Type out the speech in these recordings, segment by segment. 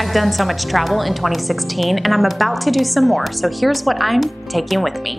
I've done so much travel in 2016 and I'm about to do some more, so here's what I'm taking with me.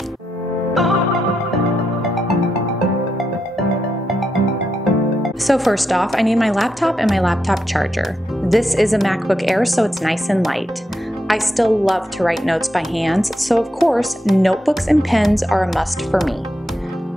So first off, I need my laptop and my laptop charger. This is a MacBook Air, so it's nice and light. I still love to write notes by hand, so of course, notebooks and pens are a must for me.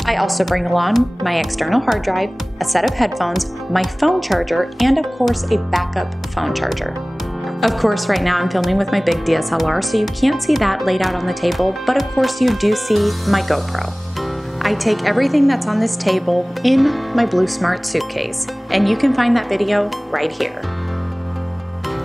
I also bring along my external hard drive, a set of headphones, my phone charger, and of course a backup phone charger. Of course, right now I'm filming with my big DSLR, so you can't see that laid out on the table, but of course you do see my GoPro. I take everything that's on this table in my Bluesmart suitcase, and you can find that video right here.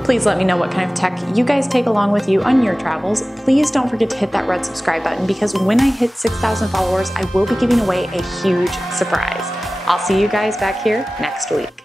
Please let me know what kind of tech you guys take along with you on your travels. Please don't forget to hit that red subscribe button because when I hit 6,000 followers, I will be giving away a huge surprise. I'll see you guys back here next week.